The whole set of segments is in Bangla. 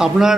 আপনার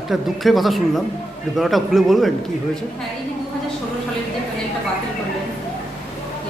একটা দুঃখের কথা শুনলাম। ব্যাপারটা খুলে বলবেন কি হয়েছে? হ্যাঁ এই যে দু হাজার ষোলো সালের যে প্যানেলটা বাতিল করলেন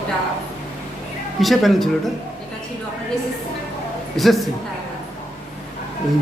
এটা কিসে প্যানেল ছিল এটা? এটা ছিল আপনার এসএসসি। এসএসসি? হ্যাঁ হ্যাঁ। ওই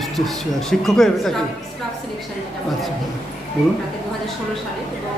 শিক্ষকের এটা কি? স্টাফ সিলেকশন যেটা আচ্ছা হ্যাঁ। বলুন। ওটাকে দু হাজার ষোলো সালে এবং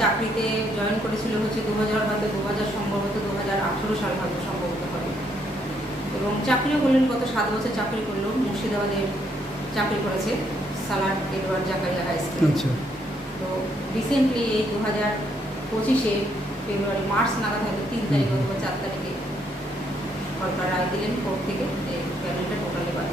চাকরিতে জয়েন করেছিল হচ্ছে দু হাজার হয়তো দু হাজার সম্ভবত দু হাজার আঠেরো সাল হয়তো সম্ভবত হবে এবং চাকরিও করলেন গত সাত বছর চাকরি করল মুর্শিদাবাদের চাকরি করেছে Salar Edward Zakaria high school আচ্ছা। তো রিসেন্টলি এই দু হাজার পঁচিশে ফেব্রুয়ারি মার্চ নাগাদ হয়তো তিন তারিখ অথবা চার তারিখে সরকার রায় দিলেন কোর্ট থেকে যে প্যানেলটা টোটালি কারণ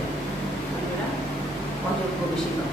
এরা অযোগ্য বেশিরভাগ।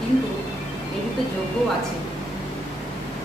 কিন্তু এগুলো যোগ্য আছে।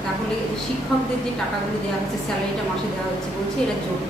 তাহলে শিক্ষকদের যে টাকাগুলো দেওয়া হচ্ছে স্যালারিটা মাসে দেওয়া হচ্ছে বলছে এরা যোগ্য।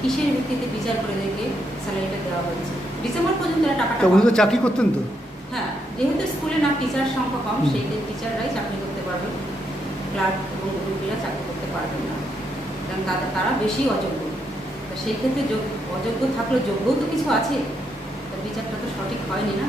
কিসের ভিত্তিতে বিচার করে দেখে স্যালারিটা দেওয়া হচ্ছে? ডিসেম্বর পর্যন্ত টাকাটা উনি তো চাকরি করতেন তো? হ্যাঁ যেহেতু স্কুলে না টিচার সংখ্যা কম। সেই টিচাররাই চাকরি করতে পারবে। ক্লার্ক এবং গ্রুপীরা চাকরি করতে পারবেন না। কারণ তাদের তারা বেশি অযোগ্য। তা সেই ক্ষেত্রে যোগ- অযোগ্য থাকলেও যোগ্যও তো কিছু আছে। তা বিচারটা তো সঠিক হয়নি না।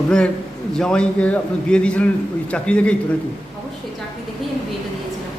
আপনার জামাইকে আপনি বিয়ে দিয়েছিলেন ওই চাকরি দেখেই তো নাকি? অবশ্যই চাকরি দেখেই আমি বিয়েটা দিয়েছিলাম।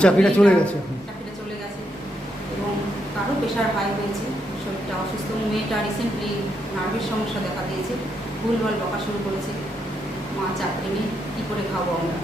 চাকরিটা চলে গেছে চাকরিটা চলে গেছে। এবং তারও প্রেশার হাই হয়েছে। অসুস্থ মেয়েটা রিসেন্টলি নার্ভের সমস্যা দেখা দিয়েছে। ভুলভাল বকা শুরু করেছে। মা চাকরি নেই কী করে খাব আমরা?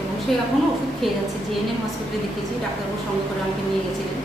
এবং সে এখনও ওষুধ খেয়ে যাচ্ছে। জিএনএম হসপিটালে দেখিয়েছি ডাক্তারবাবুর সঙ্গে করে আমাকে নিয়ে গেছিলেন।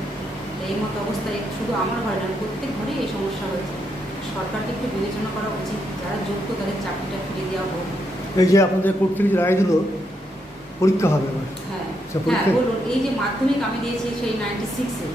এই মতো অবস্থায় শুধু আমার ঘরে না প্রত্যেক ঘরেই এই সমস্যা হয়েছে। সরকারকে একটু বিবেচনা করা উচিত যারা যোগ্য তাদের চাকরিটা ফিরে দেওয়া হোক। এই যে আপনাদের যে রায় দিল পরীক্ষা হবে হ্যাঁ। আচ্ছা, হ্যাঁ বলুন এই যে মাধ্যমিক আমি দিয়েছি সেই নাইনটি সিক্সে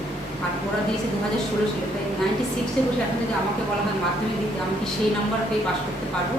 আর ওরা দিয়েছে দু হাজার ষোলো সালে। তাই নাইনটি সিক্সে বসে এখন যদি আমাকে বলা হয় মাধ্যমিক দিতে আমি কি সেই নাম্বার পেয়ে পাশ করতে পারব?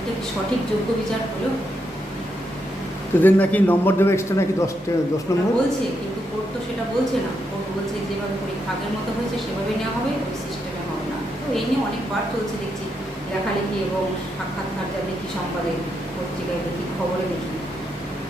এটা কি সঠিক যোগ্য বিচার হলো? তোদের নাকি নম্বর দেবে এক্সট্রা নাকি দশ দশ নম্বর বলছে কিন্তু কোর্ট তো সেটা বলছে না। কোর্ট বলছে যেভাবে পরীক্ষা আগের মতো হয়েছে সেভাবে নেওয়া হবে ওই সিস্টেমে হবে না। তো এই নিয়ে অনেকবার চলছে দেখছি। লেখালেখি এবং সাক্ষাৎকার যা দেখি সংবাদে পত্রিকায় দেখি খবরে দেখি।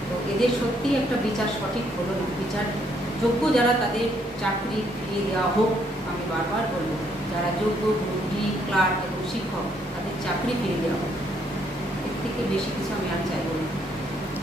তো এদের সত্যি একটা বিচার সঠিক হলো না। বিচার যোগ্য যারা তাদের চাকরি ফিরিয়ে দেওয়া হোক আমি বারবার বলব যারা যোগ্য গ্রুপি ক্লার্ক এবং শিক্ষক তাদের চাকরি ফিরিয়ে দেওয়া হোক। এর থেকে বেশি কিছু আমি আর চাইব না।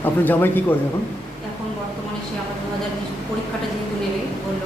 আপনার জামাই কি করে এখন? এখন বর্তমানে সে আমার দু হাজার পরীক্ষাটা যেহেতু নেবে বলল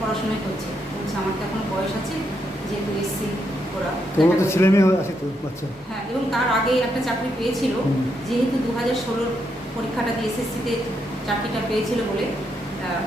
পড়াশোনায় করছে। বলছে আমার তো এখন বয়স আছে যেহেতু এসসি ওরা। তো ছেলে মেয়ে আছে তো বাচ্চা। হ্যাঁ এবং তার আগে একটা চাকরি পেয়েছিল যেহেতু দু হাজার ষোলোর পরীক্ষাটা দিয়ে এসএসসিতে চাকরিটা পেয়েছিল বলে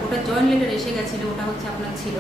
ওটা জয়েন্ট লেটার এসে গেছিল ওটা হচ্ছে আপনার ছিল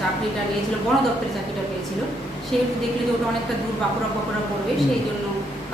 চাকরিটা নিয়েছিল বন দপ্তরে চাকরিটা পেয়েছিল। সেহেতু দেখলে যে ওটা অনেকটা দূর বাঁকুড়া বাঁকুড়া পড়বে সেই জন্য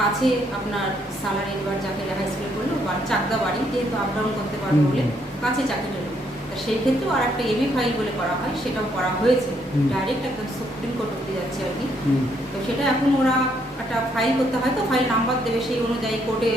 কাছে আপনার সালারি এবার যাকে হাই স্কুলে পড়ল বা চাকদা বাড়ি যেহেতু আপ ডাউন করতে পারবে বলে কাছে চাকরিটা তা সেই ক্ষেত্রেও আর একটা এবি ফাইল বলে করা হয় সেটাও করা হয়েছে। ডাইরেক্ট একদম সুপ্রিম কোর্ট অব্দি যাচ্ছে আর কি। তো সেটা এখন ওরা একটা ফাইল করতে হয় তো ফাইল নাম্বার দেবে সেই অনুযায়ী কোর্টে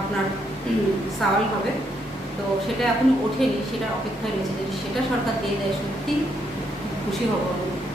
আপনার সওয়াল হবে। তো সেটা এখন ওঠেনি সেটার অপেক্ষায় রয়েছে। যদি সেটা সরকার দিয়ে দেয় সত্যি খুশি হব।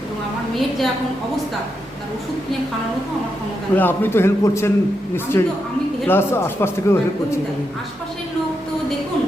এবং আমার মেয়ের যে এখন অবস্থা তার ওষুধ কিনে খাওয়ার মতো আমার ক্ষমতা মানে নেই। আপনি তো হেল্প করছেন নিশ্চয়ই আমি তো- আমি প্লাস আশপাশ থেকেও হেল্প করছেন আশপাশের লোক তো দেখুন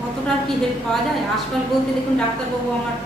কতটা কি হেল্প পাওয়া যায়। আশপাশ বলতে দেখুন ডাক্তারবাবু আমার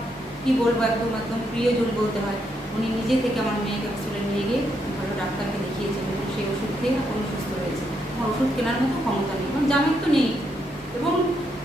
কি বলব একদম একদম প্রিয়জন বলতে হয়। উনি নিজে থেকে আমার মেয়েকে হসপিটালে নিয়ে গিয়ে ভালো ডাক্তারকে দেখিয়েছেন এবং সেই ওষুধ খেয়ে এখন সুস্থ হয়েছে আমার ওষুধ কেনার মতো ক্ষমতা নেই এবং জামের তো নেই এবং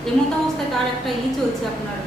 এমতো অবস্থায় তার একটা ই চলছে আপনার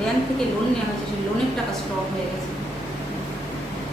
ব্যাংক থেকে লোন নেওয়া হয়েছে সেই লোনের টাকা স্টক হয়ে গেছে।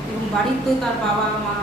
এবং বাড়ির তো তার বাবা মা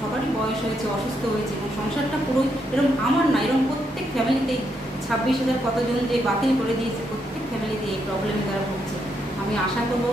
সবারই বয়স হয়েছে অসুস্থ হয়েছে এবং সংসারটা পুরোই এরকম আমার না এরকম প্রত্যেক ফ্যামিলিতেই ছাব্বিশ হাজার কতজন যে বাতিল করে দিয়েছে প্রত্যেক ফ্যামিলিতে এই প্রবলেমে তারা ভুগছে। আমি আশা করব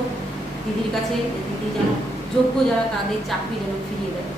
দিদির কাছে দিদি যেন যোগ্য যারা তাদের চাকরি যেন ফিরিয়ে দেয়।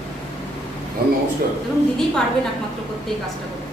হ্যাঁ নমস্কার। এবং দিদি পারবেন একমাত্র করতে এই কাজটা করতে।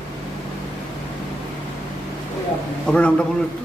আপনার নামটা বলুন একটু।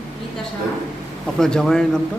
আপনার জামাইয়ের নামটা?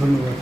ধন্যবাদ।